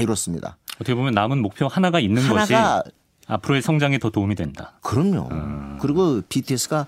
이뤘습니다. 어떻게 보면 남은 목표 하나가 있는 하나가 것이 앞으로의 성장에 더 도움이 된다. 그럼요. 음. 그리고 BTS가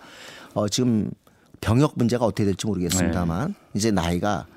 어, 지금 병역 문제가 어떻게 될지 모르겠습니다만 네. 이제 나이가 어,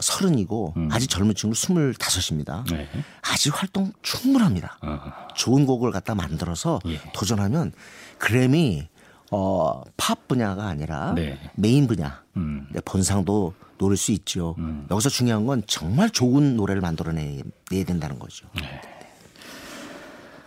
서른이고 음. 아직 젊은 친구 스물다섯입니다. 네. 아직 활동 충분합니다. 어. 좋은 곡을 갖다 만들어서 예. 도전하면 그래미 어, 팝 분야가 아니라 네. 메인 분야 음. 본상도 노릴 수 있죠. 음. 여기서 중요한 건 정말 좋은 노래를 만들어내야 된다는 거죠. 네.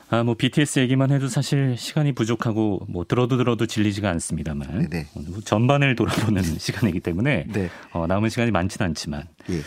아, 뭐 BTS 얘기만 해도 사실 시간이 부족하고 뭐 들어도 들어도 질리지가 않습니다만 네. 전반을 돌아보는 시간이기 때문에 네. 어, 남은 시간이 많지는 않지만 예.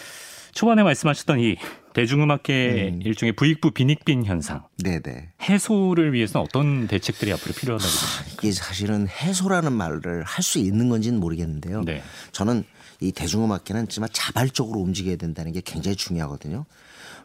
초반에 말씀하셨던 이 대중음악계 음. 일종의 부익부 빈익빈 현상 네네. 해소를 위해서는 어떤 대책들이 앞으로 필요하다고 보십니까? 이게 사실은 해소라는 말을 할 수 있는 건지는 모르겠는데요. 네. 저는 이 대중음악계는 정말 자발적으로 움직여야 된다는 게 굉장히 중요하거든요.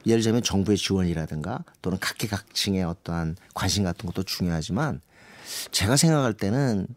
예를 들면 정부의 지원이라든가 또는 각계각층의 어떠한 관심 같은 것도 중요하지만 제가 생각할 때는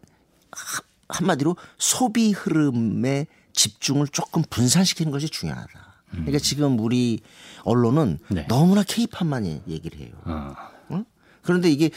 한마디로 소비 흐름의 집중을 조금 분산시키는 것이 중요하다. 그러니까 지금 우리 언론은 네. 너무나 케이팝만 얘기를 해요. 어. 응? 그런데 이게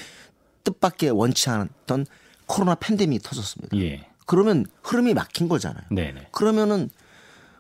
뜻밖의 원치 않았던 코로나 팬데믹이 터졌습니다. 예. 그러면 흐름이 막힌 거잖아요. 네네. 그러면은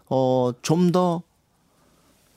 어, 좀 더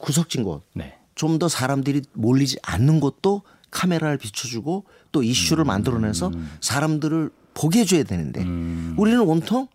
구석진 곳, 네. 좀 더 사람들이 몰리지 않는 곳도 카메라를 비춰주고 또 이슈를 음. 만들어내서 사람들을 보게 해줘야 되는데 음. 우리는 온통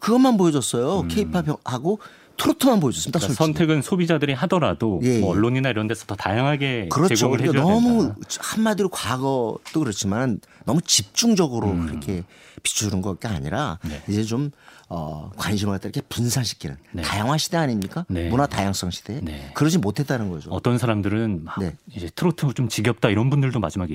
그것만 보여줬어요. 음. 케이팝하고 트로트만 보여줬습니다. 그러니까 선택은 소비자들이 하더라도 예, 뭐 언론이나 이런 데서 더 다양하게 그렇죠. 제공을 그러니까 해줘야 너무 된다. 한마디로 과거도 그렇지만 너무 집중적으로 음. 그렇게 비춰주는 것이 아니라 네. 이제 좀 어, 관심을 갖다 이렇게 분산시키는 네. 다양화 시대 아닙니까? 네. 문화 다양성 시대. 네. 그러지 못했다는 거죠. 어떤 사람들은 막 네. 이제 트로트 좀 지겹다 이런 분들도 마지막에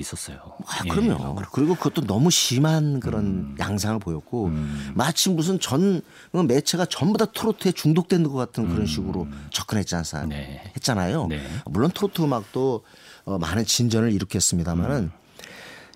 있었어요. 아, 그럼요. 예. 그리고 그것도 너무 심한 그런 음. 양상을 보였고 음. 마치 무슨 전 매체가 전부 다 트로트에 중독된 것 같은 그런 음. 식으로 접근했지 않습니까? 네. 했잖아요. 네. 물론 트로트 음악도 어, 많은 진전을 일으켰습니다마는 음.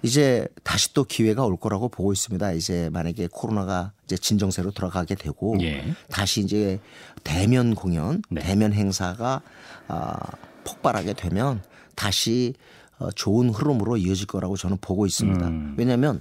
이제 다시 또 기회가 올 거라고 보고 있습니다. 이제 만약에 코로나가 이제 진정세로 들어가게 되고 예. 다시 이제 대면 공연, 네. 대면 행사가 아, 폭발하게 되면 다시 어, 좋은 흐름으로 이어질 거라고 저는 보고 있습니다. 음. 왜냐하면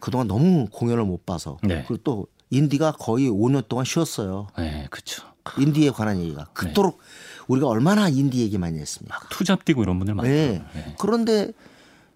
그동안 너무 공연을 못 봐서 네. 그리고 또 인디가 거의 5년 동안 쉬었어요. 네, 그렇죠. 인디에 관한 얘기가 네. 그토록 네. 우리가 얼마나 인디 얘기 많이 했습니까? 투잡 뛰고 이런 분들 많죠. 네. 네. 그런데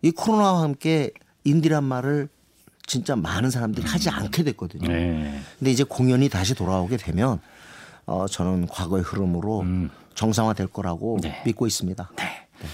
이 코로나와 함께 인디란 말을 진짜 많은 사람들이 하지 음. 않게 됐거든요. 네. 근데 이제 공연이 다시 돌아오게 되면 어 저는 과거의 흐름으로 음. 정상화 될 거라고 네. 믿고 있습니다. 네. 네.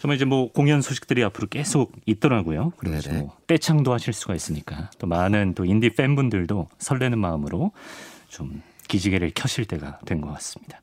정말 이제 뭐 공연 소식들이 앞으로 계속 있더라고요. 그래서 뭐 떼창도 하실 수가 있으니까 또 많은 또 인디 팬분들도 설레는 마음으로 좀 기지개를 켜실 때가 된 것 같습니다.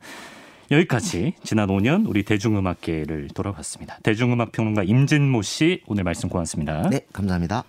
여기까지 지난 5년 우리 대중음악계를 돌아봤습니다. 대중음악 평론가 임진모 씨 오늘 말씀 고맙습니다. 네, 감사합니다.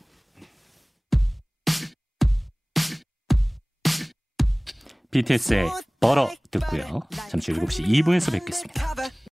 BTS의 벌어 듣고요. 잠시 7시 2부에서 뵙겠습니다.